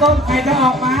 ส้มใครจะออกมา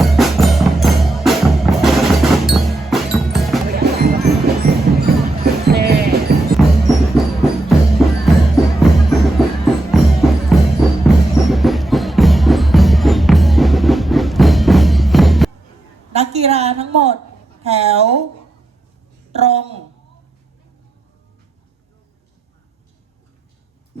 เรี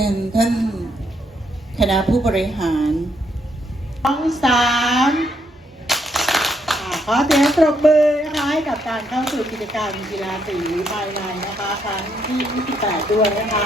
ยนท่านคณะผู้บริหารท้องสามขอเสียงปรบมือ กับการเข้าสู่กิจกรรมกีฬาสีภายในนะคะครั้งที่ 28 ด้วยนะคะ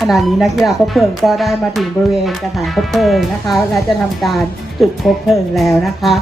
ขณะนี้นักกีฬาคบเพลิงก็ได้มาถึงบริเวณกระถางคบเพลิงนะคะ และจะทำการจุดคบเพลิงแล้วนะคะ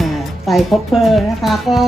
อ่าไฟคบเพลิงนะคะ ก็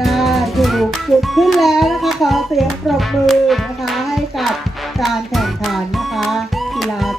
ได้ถูกจุดขึ้นแล้วนะคะขอเสียงปรบมือนะคะให้กับการแข่งขัน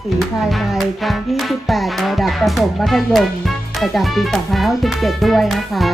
สีภายในครั้งที่ 18 ในระดับประถมมัธยม ประจำปี 2567ด้วยนะคะ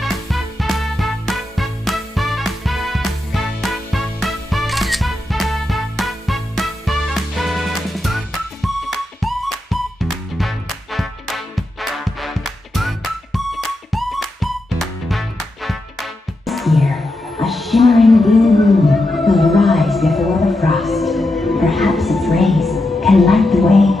shimmering blue moon will rise before the frost. Perhaps its rays can light the way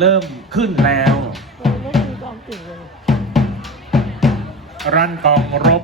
เริ่มขึ้นแล้ว ไม่มีความเก่งเลยรันกองรบ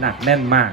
หนักแน่นมาก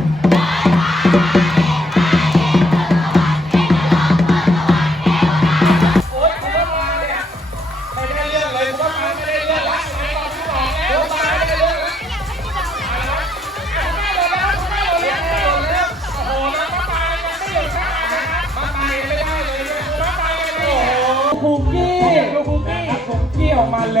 กี้ลูกคุกกี้นะครับคุกกี้ออกมาเล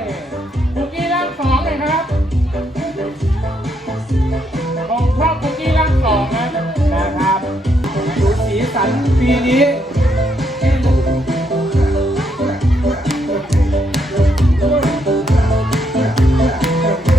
ยคุกกี้ร่างสองเลยครับผมชอบคุกกี้ร่างสองนะ นะครับดูสีสันปีนี้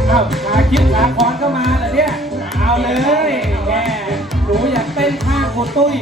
เอ้าขาคิดขาคอนก็มาเหรอเนี่ย เอาเลยแกหนูอยากเต้นข้างโคตุ้ย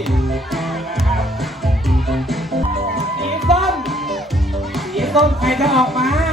ส้มใครจะออกมา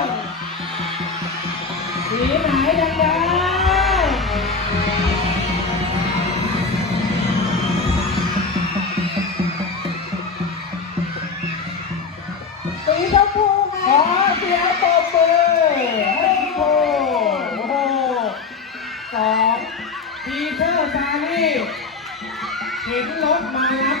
เห็นรถมารับ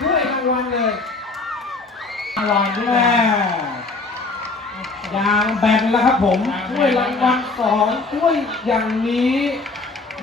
ถ้วยรางวัลเลยรางวัลด้วยยางแบนแล้วครับผมถ้วยรางวัลสองถ้วยอย่างนี้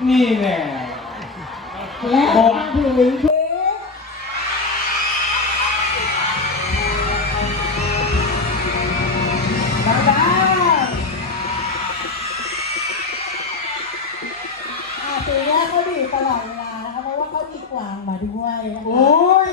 นี่แน่และมาถึงที่มา ว่าเขามีกวางมาด้วยนะคะโอ้ย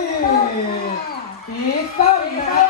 สีส้มนะครับ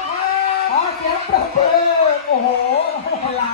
ขอเสียงปรบมือโอ้โหเวลา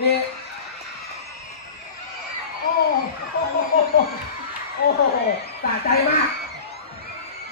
นี่โอ้โหโอ้โหสะใจมาก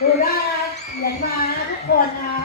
ดูได้นะเหรียญมานะทุกคนนะ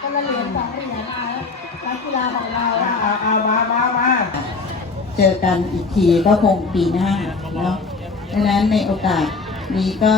คนละเหรียญสองเหรียญนะนักกีฬาของเราอะเอาเอามามามาเจอกันอีกทีก็คงปีหน้าเนาะดังนั้นในโอกาส นี้ก็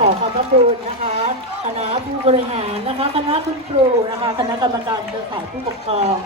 ขอขอบพระคุณนะคะ คณะผู้บริหารนะคะ คณะคุณครูนะคะ คณะกรรมการเครือข่ายผู้ปกครอง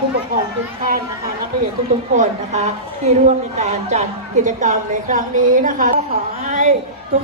ผู้ปกครองทุกท่านนะคะนักเรียนทุกๆคนนะคะ ที่ร่วมในการจัดกิจกรรมในครั้งนี้นะคะก็ขอให้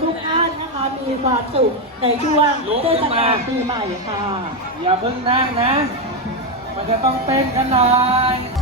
ทุกๆท่านนะคะมีความสุขในช่วงเทศกาลปีใหม่ค่ะ อย่าเพิ่งนั่งนะ มันจะต้องเต้นกันหน่อย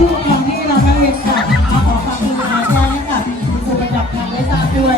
ทุกอย่างที่เราได้เรียนค่ะขอความกรุณาแจ้งให้กับคุณครูประจับทางได้ทราบด้วย